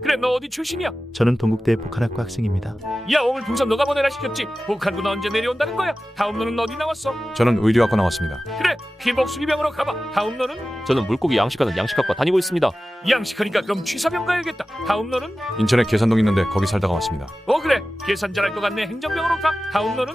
그래 너 어디 출신이야? 저는 동국대 북한학과 학생입니다. 야 오늘 동선 너가 보내라 시켰지. 북한군 언제 내려온다는 거야? 다음 너는 어디 나왔어? 저는 의료학과 나왔습니다. 그래 필복 수리병으로 가봐. 다음 너는 저는 물고기 양식하는 양식학과 다니고 있습니다. 양식하니까 그럼 취사병 가야겠다. 다음 너는 인천에 계산동 있는데 거기 살다가 왔습니다. 어 그래 계산 잘할 것 같네. 행정병으로 가. 다음 너는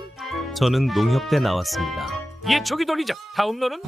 저는 농협대 나왔습니다. 얘 조기 돌리자. 다음 너는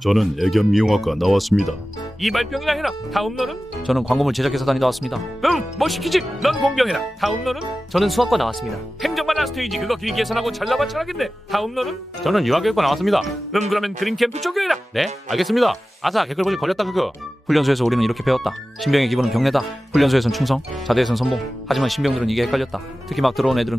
저는 애견 미용학과 나왔습니다. 이발병이나 해라. 다음 너는 저는 광고물 제작회사 다니다 왔습니다. 응, 뭐 시키지? 넌 공병해라. 다음 너는 저는 수학과 나왔습니다. 행정만 라스트이지 그거 길 계산하고 잘나봐 잘하겠네. 다음 너는 저는 유아교육과 나왔습니다. 음 그러면 그린 캠프 쪽에 해라. 네, 알겠습니다. 아사 개걸보지 걸렸다 그거. 훈련소에서 우리는 이렇게 배웠다. 신병의 기본은 경례다. 훈련소에선 충성, 자대에선 선봉. 하지만 신병들은 이게 헷갈렸다. 특히 막 들어온 애들은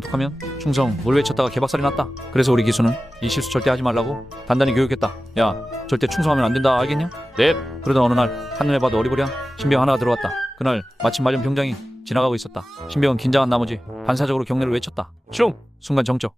툭하면 충성, 뭘 외쳤다가 개박살이 났다. 그래서 우리 기수는 이 실수 절대 하지 말라고 단단히 교육했다. 야, 절대 충성하면 안 된다. 알겠냐? 네. 그러던 어느 날 한눈에 봐도 어리버리한 신병 하나가 들어왔다. 그날 마침 말년 병장이 지나가고 있었다. 신병은 긴장한 나머지 반사적으로 경례를 외쳤다. 충! 순간 정적.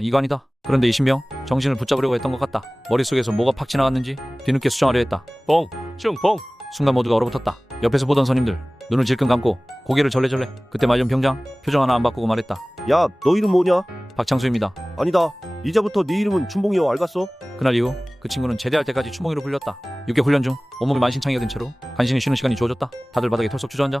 이거 아니다. 그런데 이 신병 정신을 붙잡으려고 했던 것 같다. 머릿속에서 뭐가 팍 지나갔는지 뒤늦게 수정하려 했다. 뻥! 충! 뻥! 순간 모두가 얼어붙었다. 옆에서 보던 선임들 눈을 질끈 감고 고개를 절레절레. 그때 말년 병장 표정 하나 안 바꾸고 말했다. 야, 너 이름 뭐냐? 박창수입니다. 아니다. 이제부터 네 이름은 춘봉이여 알겠어? 그날 이후 그 친구는 제대할 때까지 추몽이로 불렸다. 6개 훈련 중 온몸이 만신창이가 된 채로 간신히 쉬는 시간이 주어졌다. 다들 바닥에 털썩 주저앉아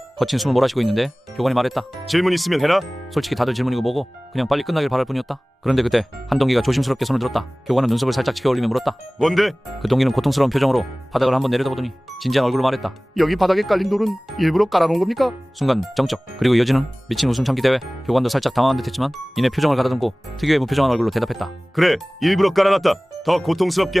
거친 숨을 몰아쉬고 있는데 교관이 말했다. 질문 있으면 해라. 솔직히 다들 질문이고 뭐고 그냥 빨리 끝나길 바랄 뿐이었다. 그런데 그때 한 동기가 조심스럽게 손을 들었다. 교관은 눈썹을 살짝 치켜 올리며 물었다. 뭔데? 그 동기는 고통스러운 표정으로 바닥을 한번 내려다보더니 진지한 얼굴로 말했다. 여기 바닥에 깔린 돌은 일부러 깔아놓은 겁니까? 순간 정적 그리고 이어지는 미친 웃음 참기 대회 교관도 살짝 당황한 듯했지만 이내 표정을 가다듬고 특유의 무표정한 얼굴로 대답했다. 그래, 일부러 깔아놨다. 더 고통스럽게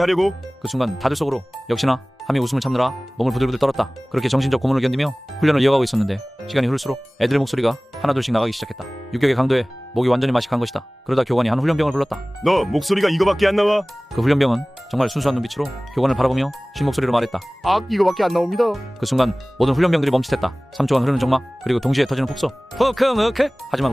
하려고. 그 순간 다들 속으로 역시나 함이 웃음을 참느라 몸을 부들부들 떨었다. 그렇게 정신적 고문을 견디며 훈련을 이어가고 있었는데 시간이 흐를수록 애들의 목소리가 하나둘씩 나가기 시작했다. 육격의 강도에 목이 완전히 마식한 것이다. 그러다 교관이 한 훈련병을 불렀다. 너 목소리가 이거밖에 안 나와. 그 훈련병은 정말 순수한 눈빛으로 교관을 바라보며 쉰 목소리로 말했다. 아 이거밖에 안 나옵니다. 그 순간 모든 훈련병들이 멈칫했다. 3초간 흐르는 정막 그리고 동시에 터지는 폭소. 푸크무크. 하지만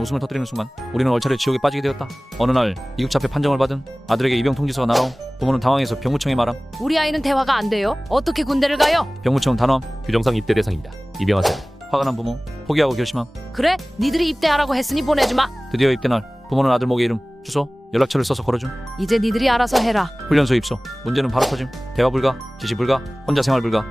웃음을 터뜨리는 순간 우리는 얼차례 지옥에 빠지게 되었다. 어느 날 이국차표 판정을 받은 아들에게 입영 통지서가 날아옴. 부모는 당황해서 병무청에 말함. 우리 아이는 대화가 안 돼요. 어떻게 군대를 가요? 병무청은 단호함. 규정상 입대 대상입니다. 입영하세요. 화가 난 부모 포기하고 결심함. 그래? 니들이 입대하라고 했으니 보내주마. 드디어 입대 날 부모는 아들 목에 이름, 주소, 연락처를 써서 걸어줌. 이제 니들이 알아서 해라. 훈련소 입소. 문제는 바로 터짐. 대화 불가, 지시 불가, 혼자 생활 불가.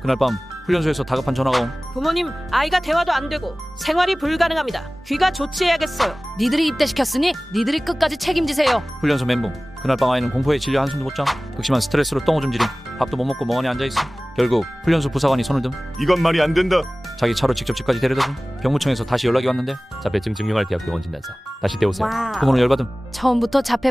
그날 밤 훈련소에서 다급한 전화가 옴. 부모님, 아이가 대화도 안 되고 생활이 불가능합니다. 귀가 조치해야겠어요. 니들이 입대시켰으니 니들이 끝까지 책임지세요. 훈련소 멘붕. 그날 밤 아이는 공포에 질려 한숨도 못 잠. 극심한 스트레스로 똥오줌 지림. 밥도 못 먹고 멍하니 앉아 있어. 결국 훈련소 부사관이 손을 듦. 이건 말이 안 된다. 자기 차로 직접 집까지 데려다 줌. 병무청에서 다시 연락이 왔는데 자폐증 증명할 대학병원 진단서 다시 떼오세요. 부모는 열받음. 처음부터 자폐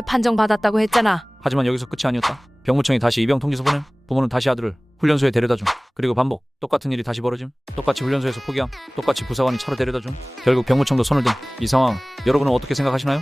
판정 받았다고 했잖아. 하지만 여기서 끝이 아니었다. 병무청이 다시 입영 통지서 보냄. 부모는 다시 아들을 훈련소에 데려다 줌. 그리고 반복. 똑같은 일이 다시 벌어짐. 똑같이 훈련소에서 포기함. 똑같이 부사관이 차로 데려다 줌. 결국 병무청도 손을 든. 이 상황 여러분은 어떻게 생각하시나요?